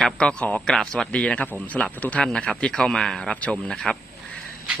ครับก็ขอกราบสวัสดีนะครับ ผมสำหรับทุกท่านนะครับที่เข้ามารับชมนะครับ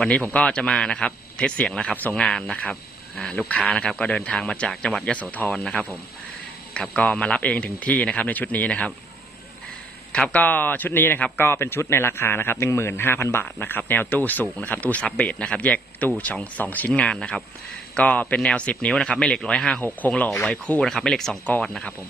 วันนี้ผมก็จะมานะครับ เทสเสียงนะครับส่งงานนะครับลูกค้านะครับก็เดินทางมาจากจังหวัดยโสธรนะครับ ผมครับก็มารับเองถึงที่นะครับในชุดนี้นะครับ ครับก็ชุดนี้นะครับก็เป็นชุดในราคานะครับหนึ่งหมื่นห้าพันบาทนะครับแนวตู้สูงนะครับตู้ซับเบสนะครับแยกตู้สองสองชิ้นงานนะครับ ก็เป็นแนว 10 นิ้วนะครับไม่เหล็กร้อยห้าหกโครงหล่อไว้คู่นะครับไม่เหล็กสองก้อนนะครับผม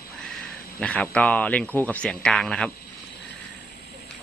นะครับก็เล่นคู่กับเสียงกลางนะครับ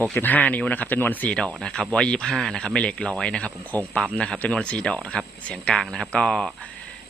6.5 นิ้วนะครับจำนวน 4 ดอกนะครับว้25นะครับไม่เหล็กร้อยนะครับผมโครงปั๊มนะครับจำนวน 4 ดอกนะครับเสียงกลางนะครับก็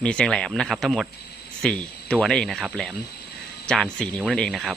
มีเสียงแหลมนะครับ ทั้งหมด 4 ตัวนั่นเองนะครับแหลมจาน 4 นิ้วนั่นเองนะครับ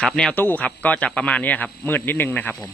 ครับแนวตู้ครับก็จะประมาณนี้ครับมืดนิดนึงนะครับ ผม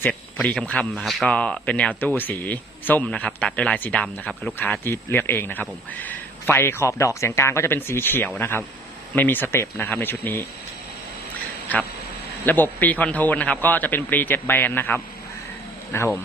เสร็จพอดีค่ำๆนะครับ ก็เป็นแนวตู้สีส้มนะครับ ตัดด้วยลายสีดำนะครับกับลูกค้าที่เลือกเองนะครับ ผมไฟขอบดอกเสียงกลางก็จะเป็นสีเขียวนะครับ ไม่มีสเต็ปนะครับในชุดนี้ครับ ระบบปีคอนโทรลนะครับ ก็จะเป็นปีเจ็ดแบนนะครับนะครับผม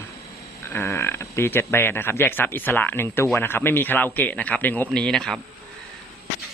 ปีเจ็ดแบนนะครับ แยกซับอิสระหนึ่งตัวนะครับ ไม่มีคาราโอเกะนะครับในงบนี้นะครับ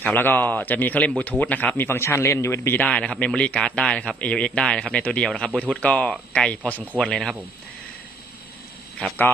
ครับแล้วก็จะมีเครื่องเล่นบลูทูธนะครับ มีฟังก์ชันเล่น USB ได้นะครับเมมโมรี่การ์ดได้นะครับ AUX ได้นะครับ ในตัวเดียวนะครับบลูทูธก็ไกลพอสมควรเลยนะครับผมครับก็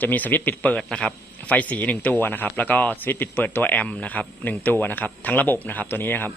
จะมีสวิตช์ปิดเปิดนะครับ ไฟสีหนึ่งตัวนะครับ แล้วก็สวิตช์ปิดเปิดตัวแอมป์นะครับหนึ่งตัวนะครับ ทั้งระบบนะครับตัวนี้นะครับ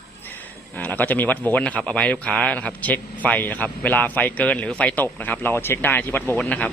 อ่าแล้วก็จะมีวัดโวลต์นะครับเอาไว้ให้ลูกค้านะครับ เช็คไฟนะครับเวลาไฟเกินหรือไฟตกนะครับ เราเช็คได้ที่วัดโวลต์นะครับ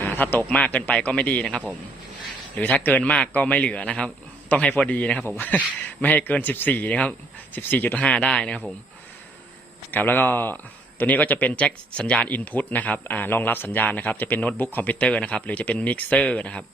อ่าถ้าตกมากเกินไปก็ไม่ดีนะครับ ผม หรือถ้าเกินมากก็ไม่เหลือนะครับ ต้องให้พอดีนะครับ ผม ไม่ให้เกิน 14 นะครับ 14.5 ได้นะครับ ผมครับแล้วก็ตัวนี้ก็จะเป็นแจ็คสัญญาณ Input นะครับอ่ารองรับสัญญาณนะครับ จะเป็นโน้ตบุ๊กคอมพิวเตอร์นะครับ หรือจะเป็นมิกเซอร์นะครับ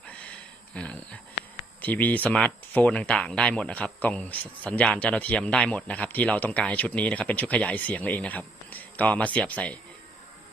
อ่า ทีวีสมาร์ทโฟนต่างๆ ได้หมดนะครับ กล่องสัญญาณจานเทียมได้หมดนะครับ ที่เราต้องการให้ชุดนี้นะครับ เป็นชุดขยายเสียงนั่นเองนะครับ ก็มาเสียบใส่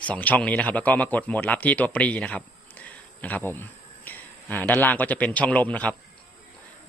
สองช่องนี้นะครับ แล้วก็มากดโหมดลับที่ตัวปรีนะครับนะครับผมด้านล่างก็จะเป็นช่องลมนะครับ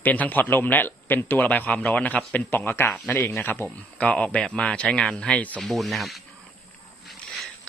เป็นทั้งพอร์ตลมและเป็นตัวระบายความร้อนนะครับ เป็นปล่องอากาศนั่นเองนะครับ ผมก็ออกแบบมาใช้งานให้สมบูรณ์นะครับ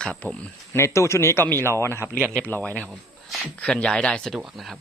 ครับผมในตู้ชุดนี้ก็มีล้อนะครับเรียบเรียบร้อยนะครับผมเคลื่อนย้ายได้สะดวกนะครับ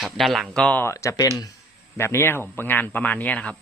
ครับ ด้านหลังก็จะเป็นแบบนี้นะครับผมงานประมาณนี้นะครับ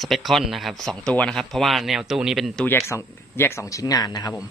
สเปคคอนนะครับสองตัวนะครับ เพราะว่าแนวตู้นี้เป็นตู้แยกสองแยกสองชิ้นงานนะครับ ผม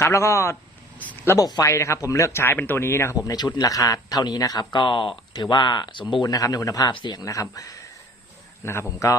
ครับแล้วก็ระบบไฟนะครับ ผมเลือกใช้เป็นตัวนี้นะครับ ผมในชุดราคาเท่านี้นะครับ ก็ถือว่าสมบูรณ์นะครับ ในคุณภาพเสียงนะครับนะครับ ผมก็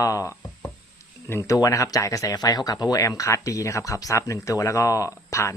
หนึ่งตัวนะครับ จ่ายกระแสไฟเข้ากับ power amp card D นะครับขับซับหนึ่งตัวแล้วก็ผ่าน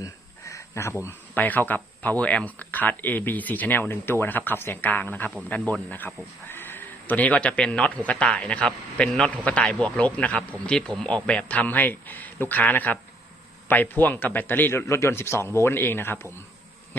นะครับผมไปเข้ากับ power amp card AB 4 channel หนึ่งตัวนะครับขับเสียงกลางนะครับ ผมด้านบนนะครับผมตัวนี้ก็จะเป็นน็อตหูกระต่ายนะครับ เป็นน็อตหูกระต่ายบวกลบนะครับ ผมที่ผมออกแบบทำให้ลูกค้านะครับ ไปพ่วงกับแบตเตอรี่รถยนต์ 12 โวลต์เองนะครับ ผม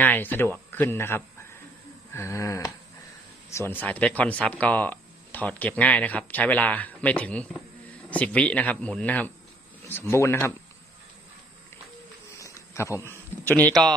ง่ายสะดวกขึ้นนะครับส่วนสายเบ็กคอนซับก็ถอดเก็บง่ายนะครับ ใช้เวลาไม่ถึง 10 วินะครับ หมุนนะครับ สมบูรณ์นะครับ ครับผมชุดนี้ก็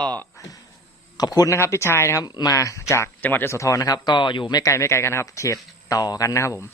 ขอบคุณนะครับพี่ชายนะครับ มาจากจังหวัดยโสธรนะครับ ก็อยู่ไม่ไกลไม่ไกลกันนะครับเทรดต่อกันนะครับ ผม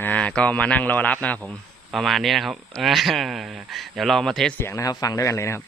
อ่าก็มานั่งรอรับนะครับ ผมประมาณนี้นะครับเดี๋ยวเรามาเทสเสียงนะครับ ฟังด้วยกันเลยนะครับ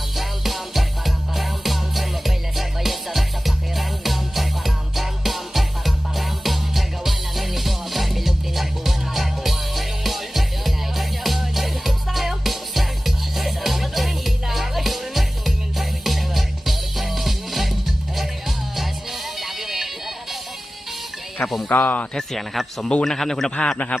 ครับผมก็เทสเสียงนะครับ สมบูรณ์นะครับในคุณภาพนะครับ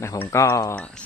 นะครับผมก็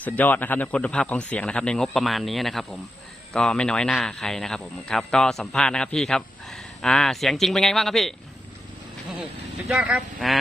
สุดยอดนะครับในคุณภาพของเสียงนะครับ ในงบประมาณนี้นะครับ ผมก็ไม่น้อยหน้าใครนะครับ ผมครับ ก็สัมภาษณ์นะครับพี่ครับ อ่าเสียงจริงเป็นไงบ้างครับพี่สุดยอดครับอ่า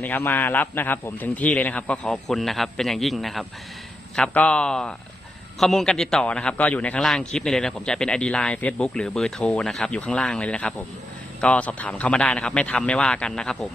นี่ครับมารับนะครับ ผมถึงที่เลยนะครับ ก็ขอบคุณนะครับ เป็นอย่างยิ่งนะครับ ครับก็ข้อมูลการติดต่อนะครับ ก็อยู่ในข้างล่างคลิปนี่เลยนะผมจะเป็น ID Line Facebook หรือเบอร์โทรนะครับอยู่ข้างล่างเลยนะครับ ผมก็สอบถามเข้ามาได้นะครับ ไม่ทำไม่ว่ากันนะครับ ผม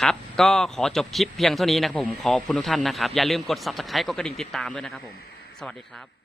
ครับ ก็ขอจบคลิปเพียงเท่านี้นะครับผมขอบคุณทุกท่านนะครับ อย่าลืมกด Subscribe กดกระดิ่งติดตามด้วยนะครับผม สวัสดีครับ